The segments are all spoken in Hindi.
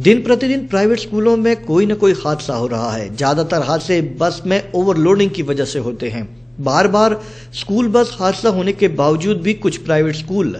दिन प्रतिदिन प्राइवेट स्कूलों में कोई न कोई हादसा हो रहा है। ज़्यादातर हादसे बस में ओवरलोडिंग की वजह से होते हैं। बार बार स्कूल बस हादसा होने के बावजूद भी कुछ प्राइवेट स्कूल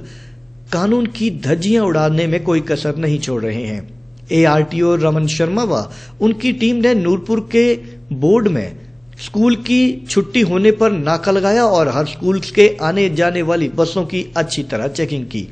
कानून की धज्जियाँ उड़ाने में कोई कसर नहीं छोड़ रहे हैं। एआरटीओ रमन शर्मा व उनकी टीम ने नूरपुर के बोर्ड में स्कूल की छुट्टी होने पर नाका लगाया और हर स्कूल के आने जाने वाली बसों की अच्छी तरह चेकिंग की।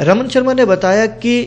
रमन शर्मा ने बताया कि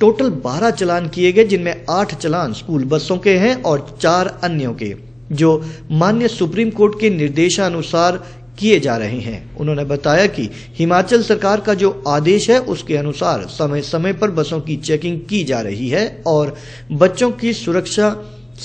टोटल 12 चलान किए गए, जिनमें आठ चलान स्कूल बसों के हैं और चार अन्यों के, जो मान्य सुप्रीम कोर्ट के निर्देशानुसार किए जा रहे हैं। उन्होंने बताया कि हिमाचल सरकार का जो आदेश है, उसके अनुसार समय समय पर बसों की चेकिंग की जा रही है और बच्चों की सुरक्षा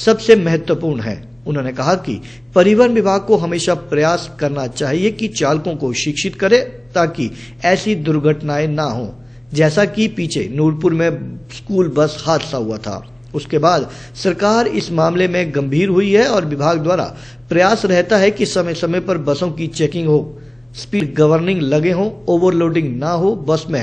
सबसे महत्वपूर्ण है। उन्होंने कहा कि परिवहन विभाग को हमेशा प्रयास करना चाहिए कि चालकों को शिक्षित करे, ताकि ऐसी दुर्घटनाएँ ना हो। जैसा कि पीछे नूरपुर में स्कूल बस हादसा हुआ था। उसके बाद सरकार इस मामले में गंभीर हुई है और विभाग द्वारा प्रयास रहता है कि समय समय पर बसों की चेकिंग हो, स्पीड गवर्निंग लगे हो, ओवरलोडिंग ना हो, बस में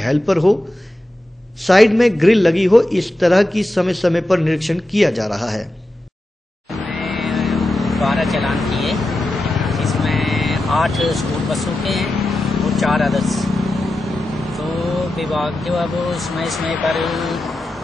हेल्पर हो, साइड में ग्रिल लगी हो, इस तरह की समय समय पर निरीक्षण किया जा रहा है। बारह चलान किए। इसमें आठ स्कूल बसों के हैं और चार अदर्स तो विभाग जो अब समय समय पर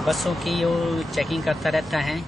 बसों की वो चेकिंग करता रहता है।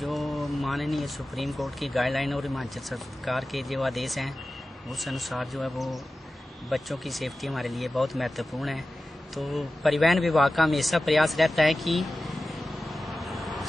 जो माननीय सुप्रीम कोर्ट की गाइडलाइन और हिमाचल सरकार के जो आदेश हैं, उस अनुसार जो है वो बच्चों की सेफ्टी हमारे लिए बहुत महत्वपूर्ण है। तो परिवहन विभाग का हमेशा प्रयास रहता है कि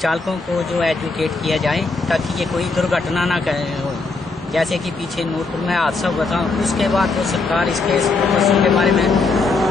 चालकों को जो एजुकेट किया जाए, ताकि ये कोई दुर्घटना ना हो। जैसे कि पीछे नूरपुर में हादसा हुआ था, उसके बाद तो सरकार इसके बसों के बारे में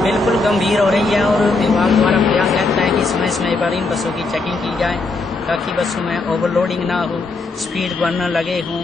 बिल्कुल गंभीर हो रही है और विभाग द्वारा प्रयास रहता है कि समय समय पर इन बसों की चेकिंग की जाए, ताकि बसों में ओवरलोडिंग ना हो स्पीड बढ़ने लगे हों,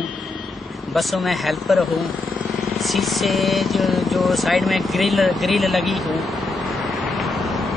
बसों में हेल्पर हो, शीशे जो जो साइड में ग्रिल ग्रिल लगी हो,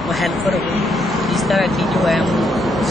वो हेल्पर हो, इस तरह की जो है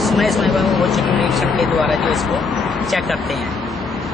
समय समय पर वो उच्च निरीक्षण के द्वारा जो इसको चेक करते हैं।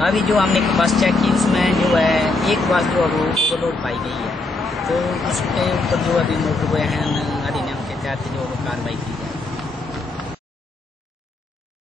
अभी जो हमने बस चेक की उसमें जो है, एक बस जो है वो ओवरलोड पाई गई है। तो उसके ऊपर जो अभी मोटर हैं अधिनियम के तहत जो कार्रवाई की।